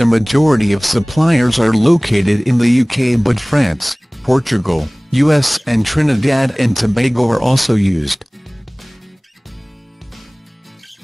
The majority of suppliers are located in the UK but France, Portugal, US and Trinidad and Tobago are also used.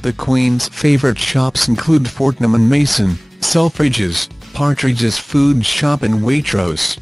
The Queen's favourite shops include Fortnum & Mason, Selfridges, Partridge's Food Shop and Waitrose.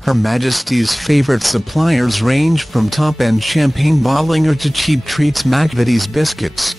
Her Majesty's favourite suppliers range from top-end champagne Bollinger to cheap treats McVitie's biscuits.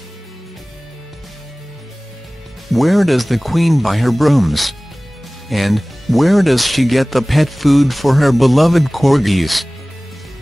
Where does the Queen buy her brooms? And, where does she get the pet food for her beloved corgis?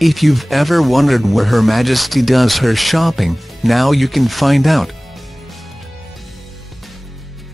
If you've ever wondered where Her Majesty does her shopping, now you can find out.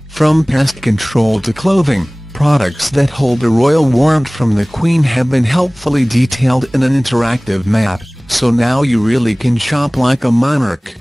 From pest control to clothing, products that hold a royal warrant from the Queen have been helpfully detailed in an interactive map, so now you really can shop like a monarch.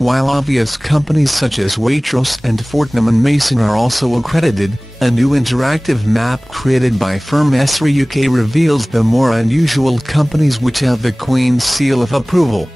While obvious companies such as Waitrose and Fortnum & Mason are also accredited, a new interactive map created by firm Esri UK reveals the more unusual companies which have the Queen's seal of approval.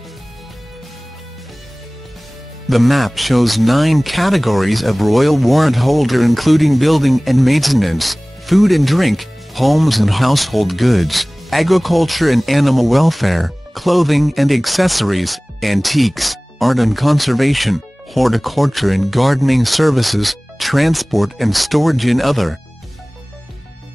The map shows nine categories of royal warrant holder including building and maintenance, food and drink, homes and household goods, agriculture and animal welfare, clothing and accessories, antiques, art and conservation, horticulture and gardening services, transport and storage and other.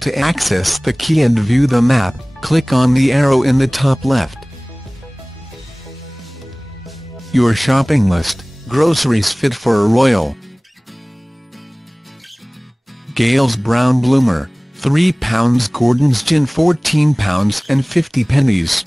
To access the key and view the map, click on the arrow in the top left. Your shopping list, groceries fit for a royal. Gales Brown Bloomer, £3 Gordon's Gin £14 and 50 pennies.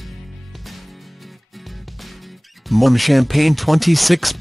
Mumm Champagne £26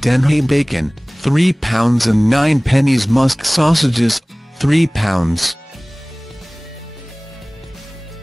Denhay Bacon, £3 and 9 pennies Musk Sausages, £3.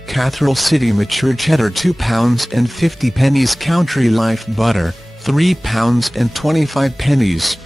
Cathedral City Mature Cheddar £2 and 50 pennies Country Life Butter, £3 and 25 pennies.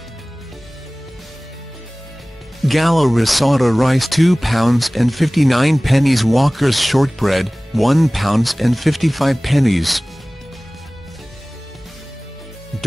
Gallo Risotto Rice £2 and 59 pennies Walker's Shortbread, £1 and 55 pennies.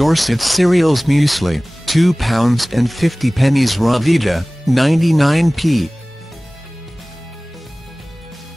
Dorset Cereals Muesli, £2 and 50 pennies Ryvita, 99p.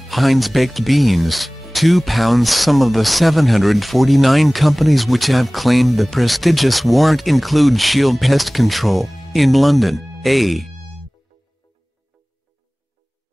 Heinz Baked Beans, £2 Some of the 749 companies which have claimed the prestigious warrant include Shield Pest Control, in London, A.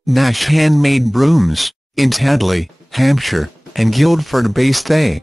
Nash Handmade Brooms, in Tadley, Hampshire, and Guildford-based A.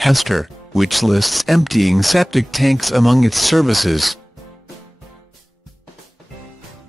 Hester, which lists emptying septic tanks among its services.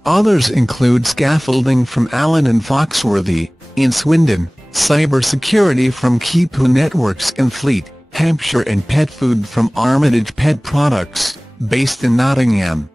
Others include scaffolding from Allen and Foxworthy, in Swindon, cybersecurity from Keepu Networks in Fleet, Hampshire and pet food from Armitage Pet Products, based in Nottingham.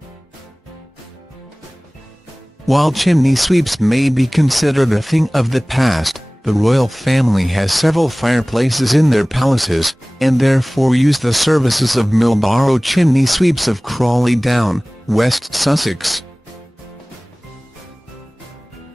While chimney sweeps may be considered a thing of the past, the royal family has several fireplaces in their palaces, and therefore use the services of Millborough Chimney Sweeps of Crawley Down, West Sussex.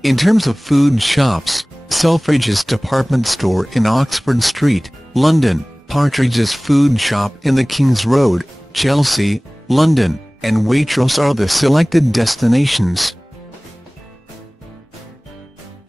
In terms of food shops, Selfridges department store in Oxford Street, London, Partridge's food shop in the King's Road, Chelsea, London, and Waitrose are the selected destinations.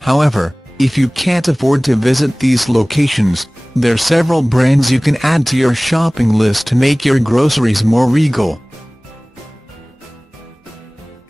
However, if you can't afford to visit these locations, there are several brands you can add to your shopping list to make your groceries more regal.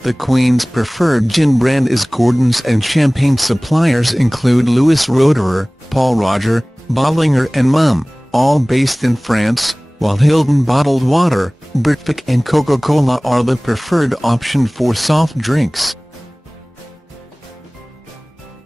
The Queen's preferred gin brand is Gordon's and champagne suppliers include Louis Roederer, Pol Roger, Bollinger and Mumm, all based in France, while Hildon Bottled Water, Britvic and Coca-Cola are the preferred option for soft drinks.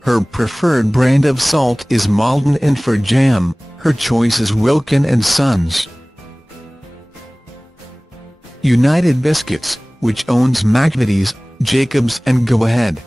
Her preferred brand of salt is Maldon and for jam, her choice is Wilkin & Sons. United Biscuits which owns McVitie's, Jacobs and Go Ahead,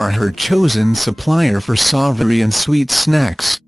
are her chosen supplier for savoury and sweet snacks.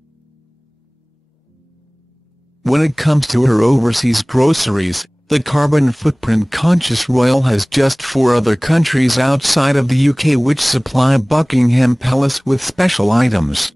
When it comes to her overseas groceries, the carbon footprint-conscious royal has just four other countries outside of the UK which supply Buckingham Palace with special items.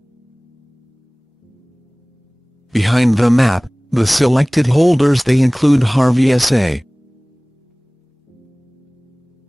Behind the map, The selected holders they include Harvey S.A.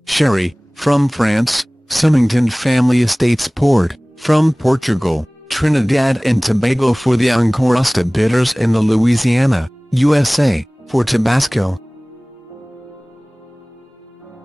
Sherry, from France, Symington Family Estates Port, from Portugal, Trinidad and Tobago for the Angostura bitters and the Louisiana, USA, for Tabasco.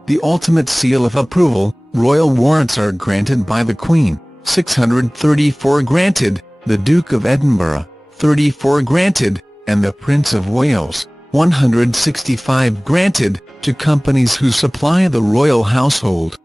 The ultimate seal of approval, royal warrants are granted by the Queen, 634 granted, the Duke of Edinburgh, 34 granted, and the Prince of Wales, 165 granted, to companies who supply the royal household.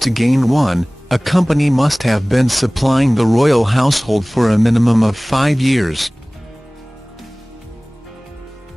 To gain one, a company must have been supplying the royal household for a minimum of five years.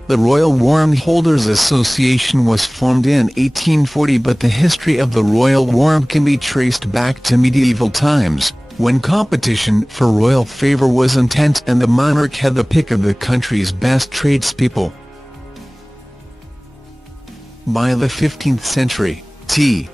The Royal Warrant Holders Association was formed in 1840 but the history of the royal warrant can be traced back to medieval times when competition for royal favour was intense and the monarch had the pick of the country's best tradespeople. By the 15th century, T.